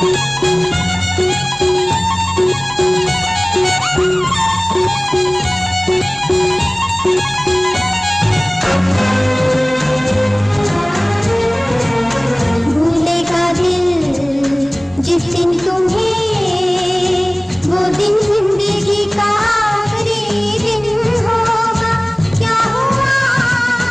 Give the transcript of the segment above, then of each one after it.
भूलेगा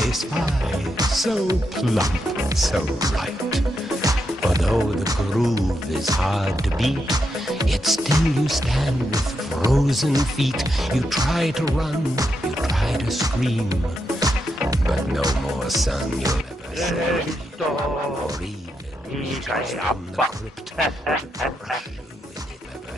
they spy, so plump, so right. For though the groove is hard to beat, yet still you stand with frozen feet. You try to run, you try to scream, but no more sun you'll ever see. Or even from the crypt, crush you in the pepper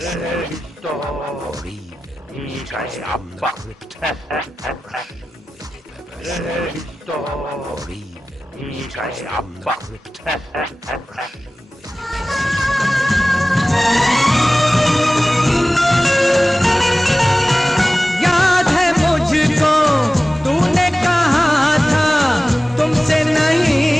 Or even from the crypt, crush you Elector, he's a.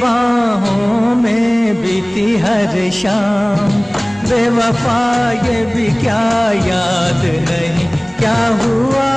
बाहों में बीती हर शाम। बेवफा ये भी क्या याद नहीं क्या हुआ?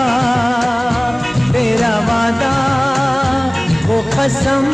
तेरा वादा, वो कसम,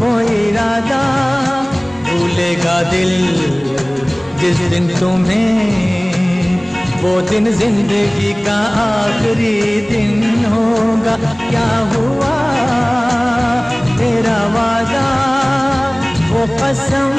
वो इरादा भूलेगा दिल जिस दिन तुम्हें। वो दिन ज़िंदगी का आखिरी दिन होगा। क्या हुआ? तेरा वादा वो कसम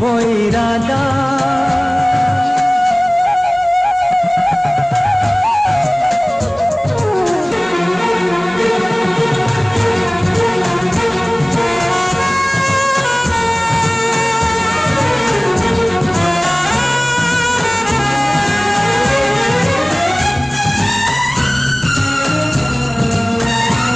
वो इरादा।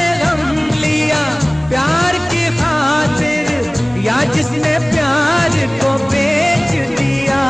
जिसने गम लिया प्यार की खातिर या जिसने प्यार को बेच दिया।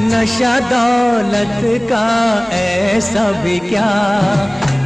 नशा दौलत का ऐसा भी क्या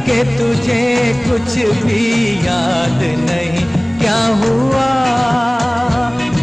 कि तुझे कुछ भी याद नहीं। क्या हुआ?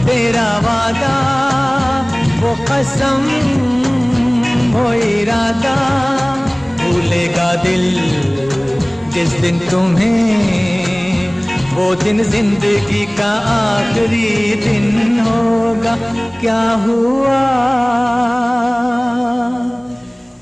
तेरा वादा, वो कसम, वो इरादा, भूलेगा दिल जिस दिन तुम्हें? वो दिन ज़िंदगी का आखिरी दिन होगा। क्या हुआ?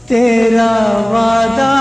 तेरा वादा,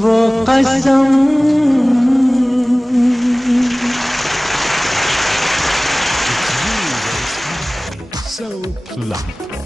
वो कसम।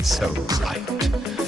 So right.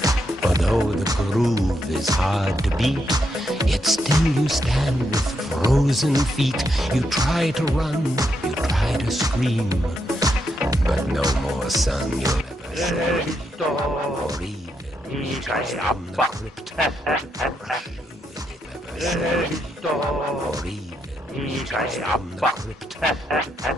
For though the groove is hard to beat, Yet still you stand with frozen feet. You try to run, you try to scream, but no more sun you'll ever see. Or even from the crypt, crush you in it. Or even from the crypt,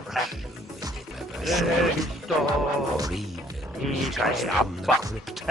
crush you in it. Or even eat I am buffed.